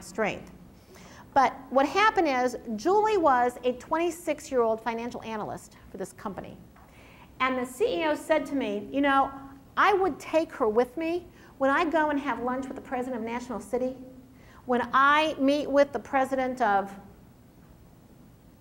strength. But what happened is Julie was a 26-year-old financial analyst for this company. And the CEO said to me, you know, I would take her with me when I go and have lunch with the president of National City, when I meet with the president of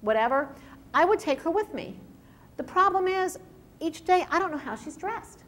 whatever, I would take her with me. The problem is, each day, I don't know how she's dressed.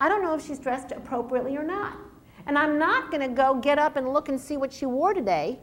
I don't know if she's dressed appropriately or not. And I'm not going to go get up and look and see what she wore today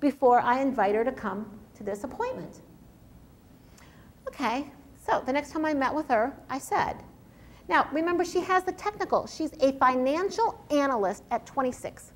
before I invite her to come to this appointment. Okay, so the next time I met with her, I said, now remember she has the technical. She's a financial analyst at 26.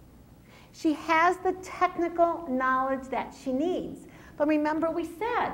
She has the technical knowledge that she needs. But remember we said,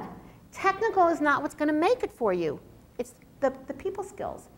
technical is not what's going to make it for you. It's the, the people skills.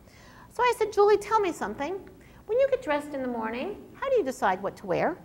So I said, Julie, tell me something. When you get dressed in the morning, how do you decide what to wear?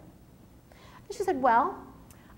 And she said, well,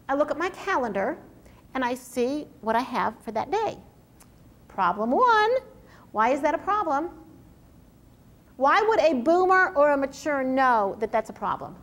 I look at my calendar and I see what I have for that day. Problem one, why is that a problem? Why would a boomer or a mature know that that's a problem?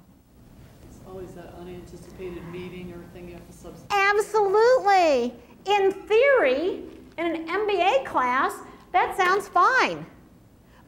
It's always that unanticipated meeting or thing you have to substitute. Absolutely. In theory, in an MBA class, that sounds fine.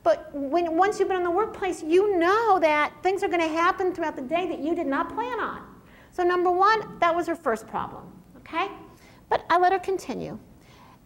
But when, once you've been in the workplace, you know that things are going to happen throughout the day that you did not plan on. So number one, that was her first problem, okay? But I let her continue.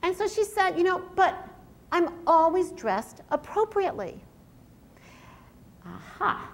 And so she said, you know, but I'm always dressed appropriately. Aha.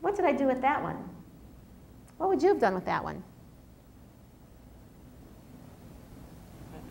What did I do with that one? What would you have done with that one?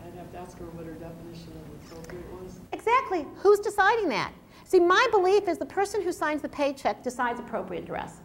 I'd have to ask her what her definition of appropriate was. Exactly. Who's deciding that? See, my belief is the person who signs the paycheck decides appropriate dress.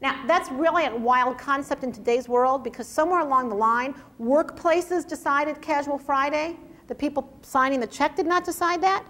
Now, that's really a wild concept in today's world because somewhere along the line, workplaces decided casual Friday. The people signing the check did not decide that.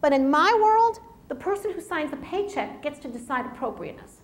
But in my world, the person who signs the paycheck gets to decide appropriateness.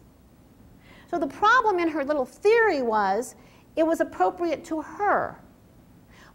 So the problem in her little theory was it was appropriate to her.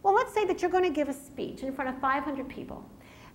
Well, let's say that you're going to give a speech in front of 500 people.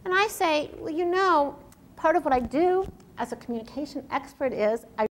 And I say, well, you know, part of what I do as a communication expert is I